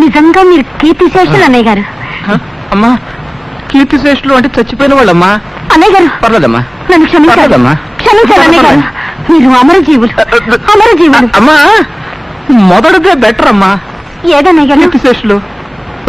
నిజంగా మీరు కీర్తి శేషులు అన్నయ్య గారు? అమ్మా కీర్తి శ్రేష్ఠులు అంటే చచ్చిపోయిన వాళ్ళమ్మా? అన్నయ్య గారు. పర్లేదమ్మా. నన్ను క్షమించాలి. పర్లేదమ్మా. క్షమించాలి అన్నయ్య గారు. మీరు అమరజీవులు. అమరజీవులు. అమ్మా మొదటిదే బెటర్ అమ్మా. ఏదన్నయ్య గారు? కీర్తి శ్రేష్ఠులు.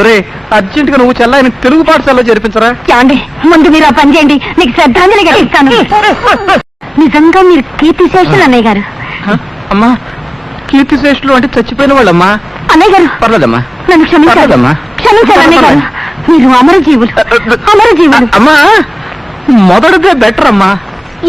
రే అర్జెంట్గా నువ్వు చెల్లాయని తెలుగు పాఠశాలలో చేర్పించరా? యాండి ముందు మీరు ఆ పని చేయండి. నీకు శ్రద్ధాంజలి ఇస్తాను నిజంగా మీరు కీర్తి శేషులు అన్నయ్య గారు? అమ్మా కీర్తి శ్రేష్ఠులు అంటే చచ్చిపోయిన వాళ్ళమ్మా? అన్నయ్య గారు. పర్లేదమ్మా. నన్ను క్షమించాలి. పర్లేదమ్మా. క్షమించాలి అన్నయ్య గారు. మీరు అమరజీవులు. అమరజీవులు. అమ్మా మొదటిదే బెటర్ అమ్మా.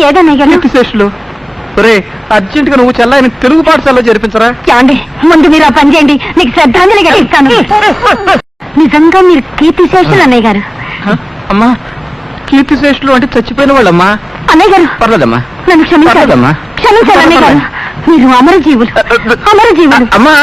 ఏదన్నయ్య గారు. కీర్తి శ్రేష్ఠులు రే అర్జెంట్గా నువ్వు చెల్లాయని తెలుగు పాఠశాలలో చేర్పించరా? యాండి ముందు మీరు ఆ పని చేయండి. నీకు శ్రద్ధాంజలి ఇస్తాను. నిజంగా మీరు కీర్తి శేషులు అన్నయ్య గారు? అమ్మా కీర్తి శ్రేష్ఠులు అంటే చచ్చిపోయిన వాళ్ళమ్మా? అన్నయ్య గారు. పర్లేదమ్మా. నన్ను క్షమించాలి. పర్లేదమ్మా. క్షమించాలి అన్నయ్య గారు. మీరు అమరజీవులు. అమరజీవులు. అమ్మా!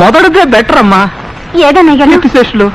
మొదటిదే బెటర్ అమ్మా. ఏదన్నయ్య గారు కీర్తి శ్రేష్ఠులు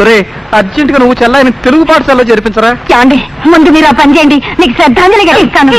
రే అర్జెంట్గా నువ్వు చెల్లాయని తెలుగు పాఠశాలలో చేర్పించరా? యాండి ముందు మీరు ఆ పని చేయండి. నీకు శ్రద్ధాంజలి ఇస్తాను.